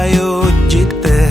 грають діти,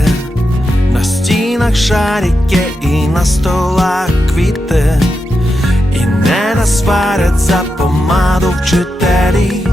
на стінах шарики і на столах квіти, і не насварять за помаду вчителі.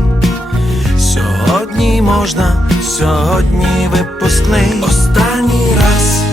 Сьогодні можна, сьогодні випускний. Останній раз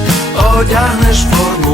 одягнеш форму.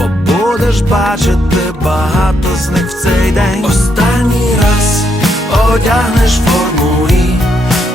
бо будеш бачити багато з них в цей день. Останній раз одягнеш форму і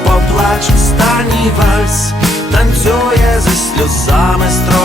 поплач останній вальс, танцює зі сльозами строгий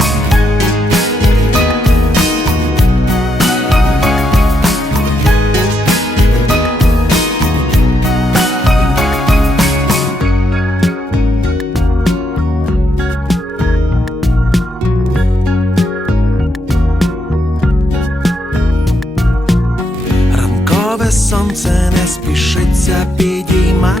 Сонце не спішиться підійматись,